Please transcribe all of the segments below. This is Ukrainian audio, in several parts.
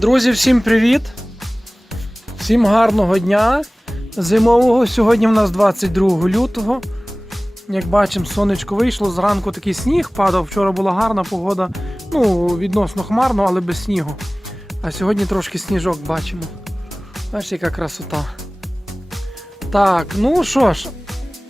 Друзі, всім привіт! Всім гарного дня зимового. Сьогодні в нас 22 лютого. Як бачимо, сонечко вийшло. Зранку такий сніг падав. Вчора була гарна погода. Ну, відносно хмарно, але без снігу. А сьогодні трошки сніжок бачимо. Бачите, яка красота. Так, ну що ж,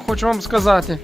хочу вам сказати.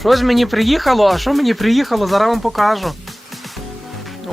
Щось мені приїхало, а що мені приїхало, зараз вам покажу.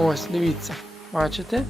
Ось, дивіться. Бачите?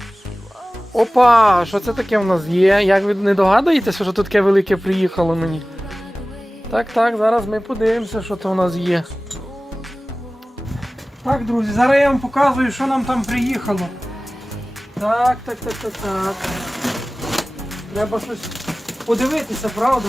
Опа! Що це таке в нас є? Як ви не догадуєтеся, що тут таке велике приїхало мені? Так, так, зараз ми подивимося, що то у нас є. Так, друзі, зараз я вам показую, що нам там приїхало. Так, так, так, так, так. Треба щось подивитися, правда?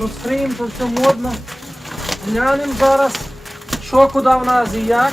Розкриємо то все модно. Глянемо зараз, що куди в нас і як.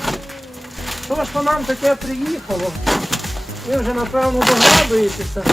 Що ж то нам таке приїхало? Ви вже напевно догадуєтеся.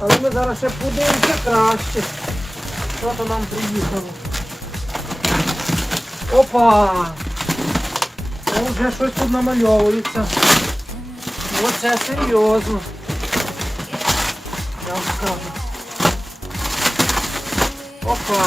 Але ми зараз ще подивимося краще. Що то нам приїхало. Опа! О, вже щось тут намальовується. Оце серйозно. Я вам скажу. Опа!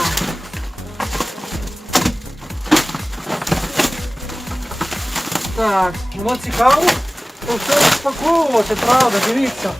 Так, воно цікаво. То все розпаковувати, правда, дивіться.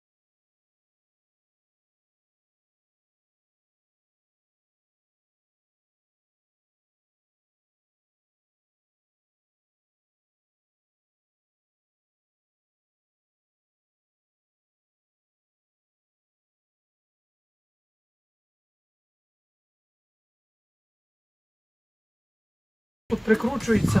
Прикручуються.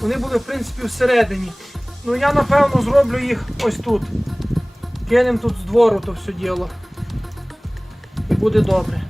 Вони були, в принципі, всередині. Ну я напевно зроблю їх ось тут. Кинемо тут з двору то все діло. І буде добре.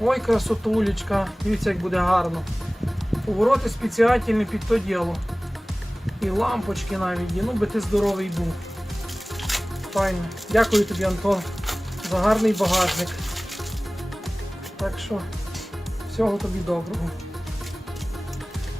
Ой, красотулечка. Дивіться, як буде гарно. Повороти спеціальні під то діло. І лампочки навіть. Ну би ти здоровий був. Файно. Дякую тобі, Антон, за гарний багажник. Так що, всього тобі доброго.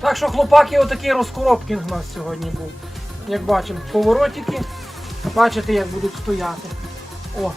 Так що, хлопаки, отакий розкоробкінг у нас сьогодні був. Як бачимо, поворотики. Бачите, як будуть стояти. О,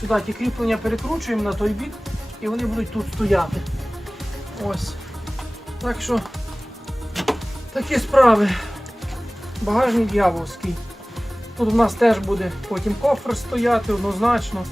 сюди ті кріплення перекручуємо на той бік і вони будуть тут стояти. Ось. Так що такі справи. Багажник дьяволський. Тут у нас теж буде потім кофр стояти однозначно.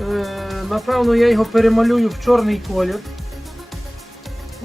Е, напевно, я його перемалюю в чорний колір.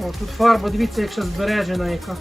О, тут фарба, дивіться, як ще збережена яка.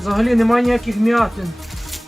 Взагалі немає ніяких м'ятин.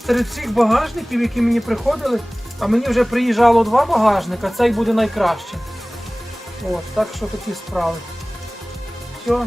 серед всіх багажників, які мені приходили, а мені вже приїжджало два багажника, цей буде найкращим. От, так що такі справи. Все.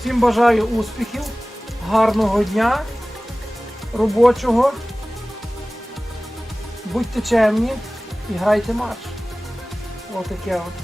Всім бажаю успіхів, гарного дня, робочого. Будьте чемні і грайте марш. Отаке от.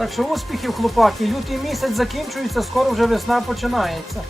Так що успіхів, хлопаки. Лютий місяць закінчується, скоро вже весна починається.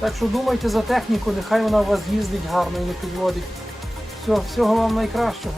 Так що думайте за техніку, нехай вона у вас їздить гарно і не підводить. Все, всього вам найкращого.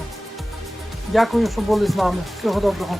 Дякую, що були з нами. Всього доброго.